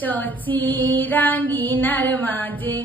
সচি রাঙ্গিনার মাঝে,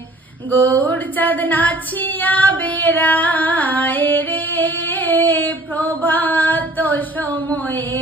গৌর চাঁদ নাচিয়া বেড়ায় রে। প্রভাত সময়ে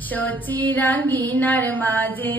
সচি রাঙ্গিনার মাঝে,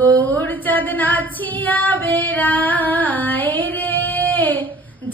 গৌর চাঁদ নাচিয়া বেড়ায় রে।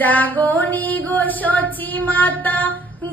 জাগনি গো সচি মাতা,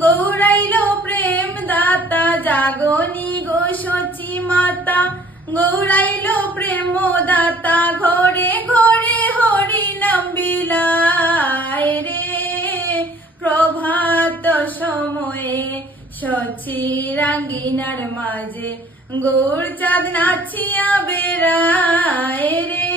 গৌরাইল প্রেম দাতা জাগনি গো সচি মাতা গৌরাইল প্রেম দাতা ঘরে ঘরে হরি নাম রে। প্রভাত সময়ে সচি রাঙ্গিনার মাঝে গৌর চাঁদ নাচিয়া বেড়ায় রে।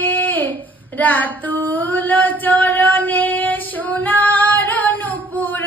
রাতুল চরণে সোনার নুপুর,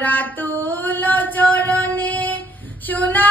রাতুল চরণে সোনার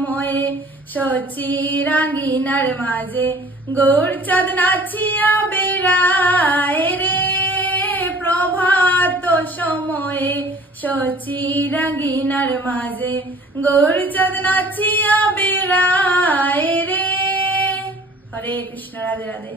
সময়ে সচি রাঙ্গিনার মাঝে গোর চাঁদ নাচিয়া বেড়ায় রে। প্রভাত সময়ে সচি রাঙ্গিনার মাঝে গোর চাঁদ নাচিয়া বেড়ায় রে। হরে কৃষ্ণ, রাধে রাধে।